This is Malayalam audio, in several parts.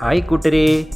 ഹായ് കൂട്ടരേ.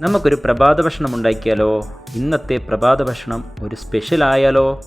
നമുക്കൊരു പ്രഭാത ഭക്ഷണം ഉണ്ടാക്കിയാലോ? ഇന്നത്തെ പ്രഭാത ഭക്ഷണം ഒരു സ്പെഷ്യൽ ആയാലോ?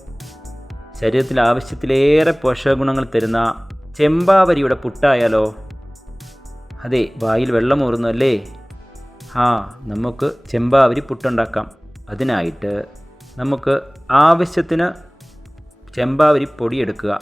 ശരീരത്തിൽ ആവശ്യത്തിലേറെ പോഷകഗുണങ്ങൾ തരുന്ന ചെമ്പാവരിയുടെ പുട്ടായാലോ? അതെ വായിൽ വെള്ളമൂറുന്നു അല്ലേ? ആ നമുക്ക് ചെമ്പാവരി പുട്ടുണ്ടാക്കാം. അതിനായിട്ട് നമുക്ക് ആവശ്യത്തിന് ചെമ്പാവരി പൊടിയെടുക്കുക.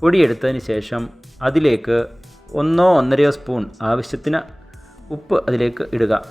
പൊടിയെടുത്തതിന് ശേഷം അതിലേക്ക് ഒന്നോ ഒന്നരയോ സ്പൂൺ ആവശ്യത്തിന് ഉപ്പ് അതിലേക്ക് ഇടുക.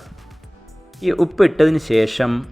ഈ ഉപ്പ് ഇട്ടതിന് ശേഷം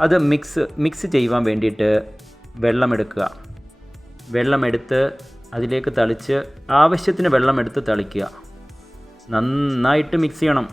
അത് മിക്സ് മിക്സ് ചെയ്യുവാൻ വേണ്ടിയിട്ട് വെള്ളമെടുക്കുക. വെള്ളമെടുത്ത് അതിലേക്ക് തളിച്ച് ആവശ്യത്തിന് വെള്ളമെടുത്ത് തളിക്കുക. നന്നായിട്ട് മിക്സ് ചെയ്യണം.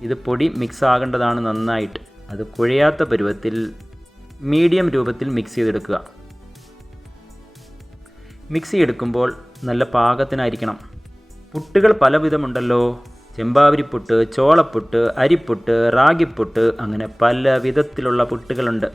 ഇത് പൊടി മിക്സ് ആകേണ്ടതാണ് നന്നായിട്ട്. അത് കുഴയാത്ത പരുവത്തിൽ മീഡിയം രൂപത്തിൽ മിക്സ് ചെയ്തെടുക്കുക. മിക്സി എടുക്കുമ്പോൾ നല്ല പാകത്തിനായിരിക്കണം. പുട്ടുകൾ പലവിധമുണ്ടല്ലോ. ചെമ്പാവരിപ്പുട്ട് ചോളപ്പുട്ട് അരിപ്പുട്ട് റാഗിപ്പുട്ട് അങ്ങനെ പല വിധത്തിലുള്ള പുട്ടുകളുണ്ട്.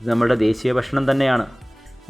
ഇത് നമ്മുടെ ദേശീയ ഭക്ഷണം തന്നെയാണ്.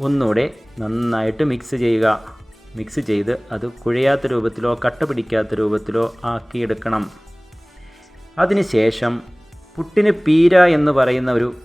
ഒന്നുകൂടെ നന്നായിട്ട് മിക്സ് ചെയ്യുക. മിക്സ് ചെയ്ത് അത് കുഴയാത്ത രൂപത്തിലോ കട്ട പിടിക്കാത്ത രൂപത്തിലോ ആക്കിയെടുക്കണം. അതിനുശേഷം പുട്ടിന് പീര എന്ന് പറയുന്ന ഒരു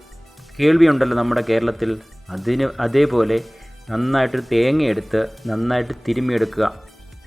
കേൾവിയുണ്ടല്ലോ നമ്മുടെ കേരളത്തിൽ. അതിന് അതേപോലെ നന്നായിട്ട് തേങ്ങ എടുത്ത് നന്നായിട്ട് തിരുമ്മിയെടുക്കുക.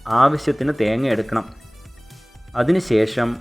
ആവശ്യത്തിന് തേങ്ങ എടുക്കണം അതിനുശേഷം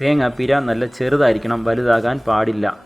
തേങ്ങാപ്പീര നല്ല ചെറുതായിരിക്കണം വലുതാകാൻ പാടില്ല.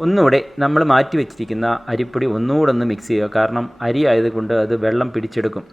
ഒന്നുകൂടെ നമ്മൾ മാറ്റി വെച്ചിരിക്കുന്ന അരിപ്പൊടി ഒന്നുകൂടെ ഒന്ന് മിക്സ് ചെയ്യുക. കാരണം അരി ആയതുകൊണ്ട് അത് വെള്ളം പിടിച്ചെടുക്കും.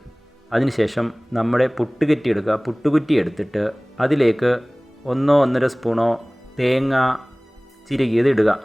അതിനുശേഷം നമ്മുടെ പുട്ടുകുറ്റി എടുക്കുക. പുട്ടുകുറ്റി എടുത്തിട്ട് അതിലേക്ക് ഒന്നോ ഒന്നര സ്പൂണോ തേങ്ങ ചിരകിയത് ഇടുക.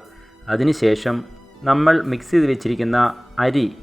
അതിനുശേഷം നമ്മൾ മിക്സ് ചെയ്ത് വെച്ചിരിക്കുന്ന അരി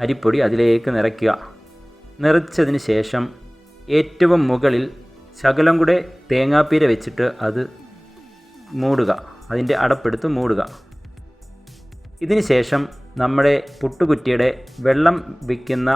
അരിപ്പൊടി അതിലേക്ക് നിറയ്ക്കുക. നിറച്ചതിന് ശേഷം ഏറ്റവും മുകളിൽ ശകലം കൂടെ തേങ്ങാപ്പീര വെച്ചിട്ട് അത് മൂടുക. അതിന്റെ അടപ്പെടുത്ത് മൂടുക. ഇതിന് ശേഷം നമ്മുടെ പുട്ടുകുറ്റിയുടെ വെള്ളം വയ്ക്കുന്ന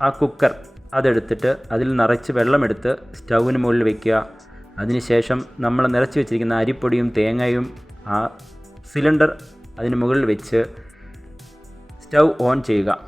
ആ കുക്കർ അതെടുത്തിട്ട് അതിൽ നിറച്ച് വെള്ളമെടുത്ത് സ്റ്റൗവിന് മുകളിൽ വയ്ക്കുക അതിനുശേഷം നമ്മൾ നിറച്ച് വെച്ചിരിക്കുന്ന അരിപ്പൊടിയും തേങ്ങയും ആ സിലിണ്ടർ അതിന് മുകളിൽ വെച്ച് സ്റ്റൗ ഓൺ ചെയ്യുക.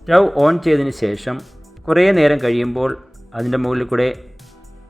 സ്റ്റൗ ഓൺ ചെയ്തതിന് ശേഷം കുറേ നേരം കഴിയുമ്പോൾ അതിന്റെ മുകളിൽ കൂടെ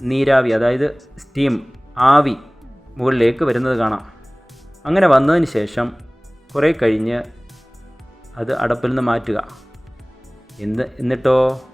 നീരാവി അതായത് സ്റ്റീം ആവി മുകളിലേക്ക് വരുന്നത് കാണാം. അങ്ങനെ വന്നതിന് ശേഷം കുറേ കഴിഞ്ഞ് അത് അടപ്പിൽ നിന്ന് മാറ്റുക. എന്ത് എന്നിട്ടോ?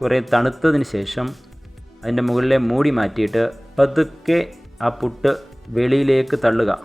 കുറേ തണുത്തതിന് ശേഷം അതിന്റെ മുകളിലെ മൂടി മാറ്റിയിട്ട് പതുക്കെ ആ പുട്ട് വെളിയിലേക്ക് തള്ളുക.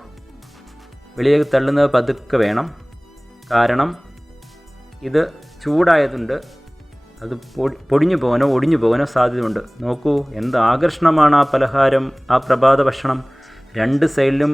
വെളിയിലേക്ക് തള്ളുന്നത് പതുക്കെ വേണം. കാരണം ഇത് ചൂടായതുണ്ട്. അത് പൊടി പൊടിഞ്ഞു പോകാനോ ഒടിഞ്ഞു പോകാനോ സാധ്യതയുണ്ട്. നോക്കൂ എന്ത് ആകർഷണമാണ് ആ പലഹാരം ആ പ്രഭാത ഭക്ഷണം. രണ്ട് സൈഡിലും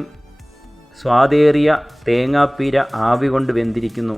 സ്വാദേറിയ തേങ്ങാപ്പീര ആവി കൊണ്ട് വെന്തിരിക്കുന്നു.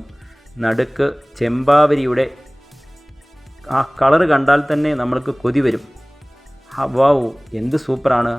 നടുക്ക് ചെമ്പാവരിയുടെ ആ കളർ കണ്ടാൽ തന്നെ നമ്മൾക്ക് കൊതി വരും. വാവ് എന്ത് സൂപ്പറാണ്.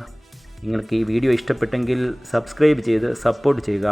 നിങ്ങൾക്ക് ഈ വീഡിയോ ഇഷ്ടപ്പെട്ടെങ്കിൽ സബ്സ്ക്രൈബ് ചെയ്ത് സപ്പോർട്ട് ചെയ്യുക.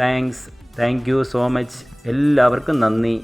Thanks. Thank you so much. എല്ലാവർക്കും നന്ദി.